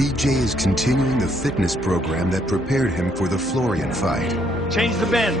BJ is continuing the fitness program that prepared him for the Florian fight. Change the bend.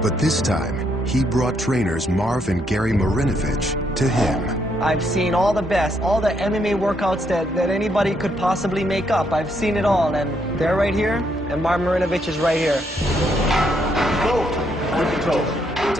But this time, he brought trainers Marv and Gary Marinovich to him. I've seen all the best, all the MMA workouts that, that anybody could possibly make up. I've seen it all, and they're right here, and Marv Marinovich is right here.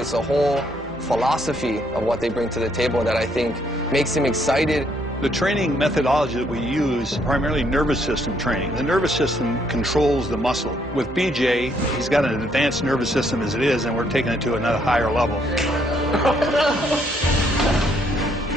It's a whole philosophy of what they bring to the table that I think makes him excited. The training methodology that we use, primarily nervous system training. The nervous system controls the muscle. With BJ, he's got an advanced nervous system as it is, and we're taking it to another higher level.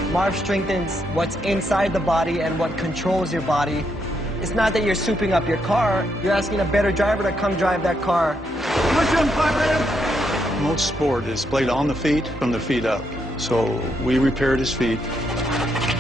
Marv strengthens what's inside the body and what controls your body. It's not that you're souping up your car, you're asking a better driver to come drive that car. Most sport is played on the feet, from the feet up. So we repaired his feet,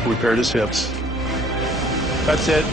repaired his hips. That's it.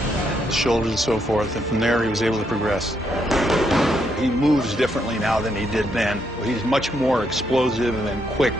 His shoulders and so forth. And from there, he was able to progress. He moves differently now than he did then. He's much more explosive and quick.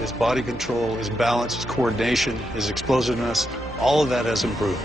His body control, his balance, his coordination, his explosiveness, all of that has improved.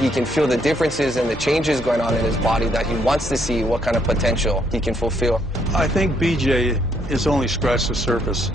He can feel the differences and the changes going on in his body that he wants to see what kind of potential he can fulfill. I think BJ has only scratched the surface.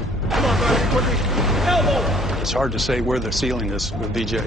It's hard to say where the ceiling is with BJ.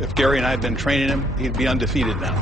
If Gary and I had been training him, he'd be undefeated now.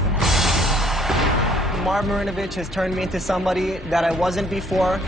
Marv Marinovich has turned me into somebody that I wasn't before.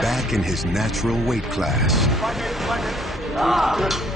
Back in his natural weight class.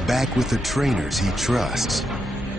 Back with the trainers he trusts.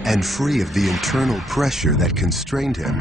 And free of the internal pressure that constrained him,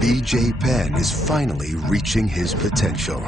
BJ Penn is finally reaching his potential.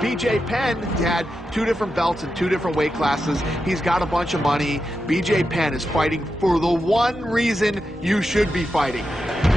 BJ Penn had two different belts in two different weight classes. He's got a bunch of money. BJ Penn is fighting for the one reason you should be fighting.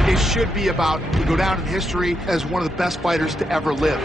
It should be about to go down in history as one of the best fighters to ever live.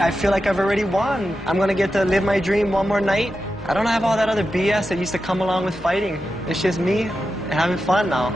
I feel like I've already won. I'm gonna get to live my dream one more night. I don't have all that other BS that used to come along with fighting. It's just me having fun now.